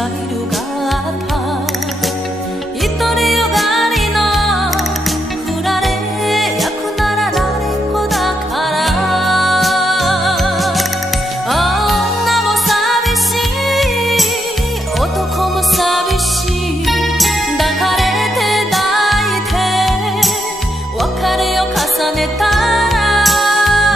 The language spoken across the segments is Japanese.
わゆる一人よが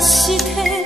して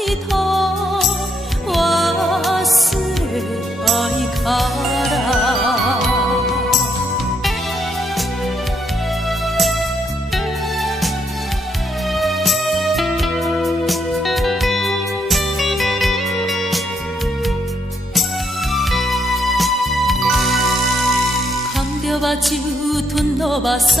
西，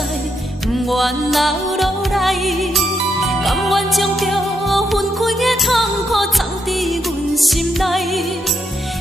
不愿流落来，甘愿将着分开的痛苦藏在阮心内。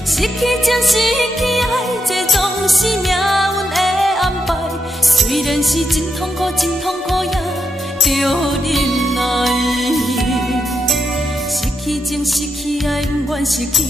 失去真失去爱，这总是命运的安排。虽然是真痛苦，真痛苦也着忍耐。失去真失去爱，不愿失去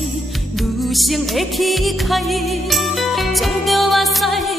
女性的气概，将着目屎。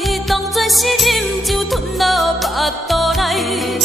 是饮酒吞落巴肚内，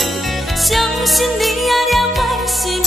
相信你啊，了爱是命运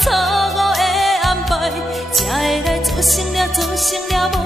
错误的安排，才会来做成了，做成了无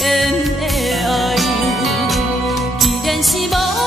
缘的爱，既然是无。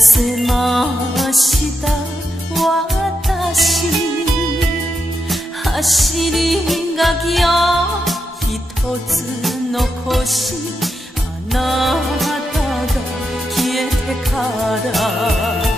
せました。私走り書きを一つ残し。あなたが消えてから。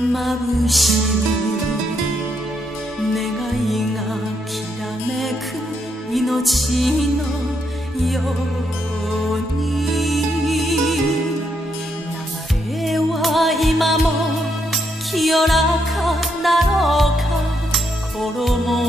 眩しい願いがきらめく命のように。流れは今も清らかだろうか。衣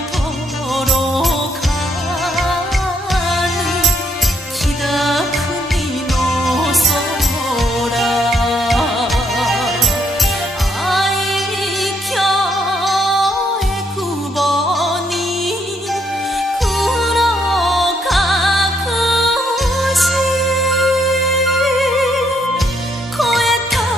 ろうか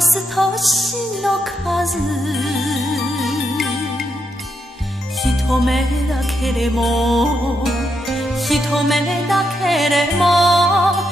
す年の数。一目だけでも。一目だけでも。